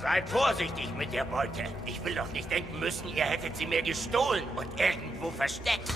Seid vorsichtig mit der Beute. Ich will doch nicht denken müssen, ihr hättet sie mir gestohlen und irgendwo versteckt.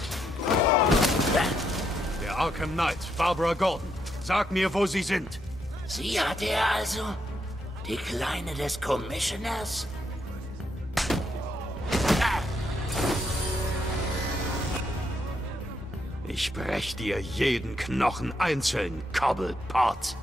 Der Arkham Knight, Barbara Gordon. Sag mir, wo sie sind. Sie hatte er also? Die Kleine des Commissioners? Ich brech dir jeden Knochen einzeln, Cobblepot.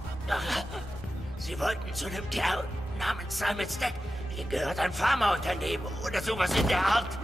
Sie wollten zu einem Kerl namens Simon Stack. Ihm gehört ein Pharmaunternehmen oder sowas in der Art.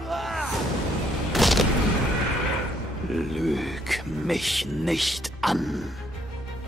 Lüg mich nicht an.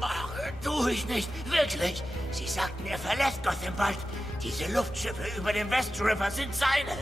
Ach, tu ich nicht. Wirklich. Sie sagten, er verlässt Gotham bald. Diese Luftschiffe über dem West River sind seine.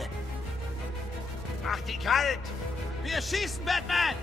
Mach die kalt! Wir schießen, Batman!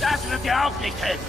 Das wird dir auch nicht helfen.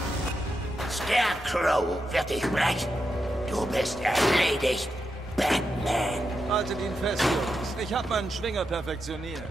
Scarecrow wird dich brechen. Du bist erledigt, Batman. Haltet ihn fest, Jungs. Ich hab meinen Schwinger perfektioniert.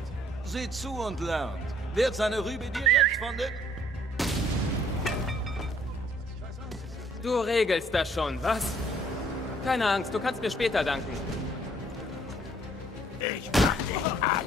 Seht zu und lernt. Wird seine Rübe direkt von den... Du regelst das schon, was? Keine Angst, du kannst mir später danken. Ich mach dich alle.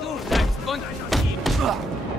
Du bleibst unter ihm.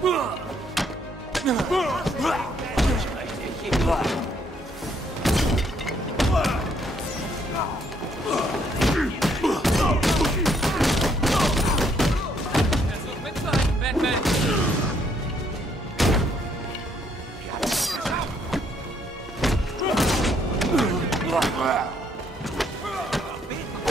Wow.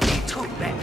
Wehtun, Batman.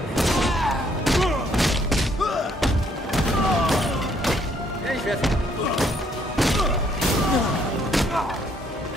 Ich werde...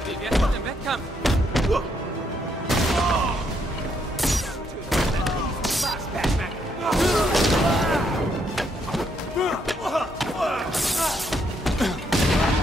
Wie wär's mit Wettkampf?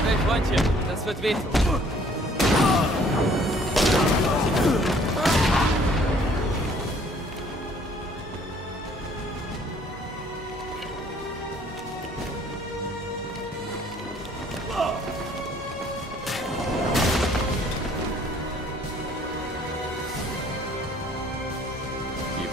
Hey Freundchen, das wird wehtun.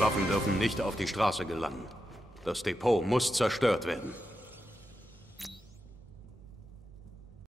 Waffen dürfen nicht auf die Straße gelangen. Das Depot muss zerstört werden.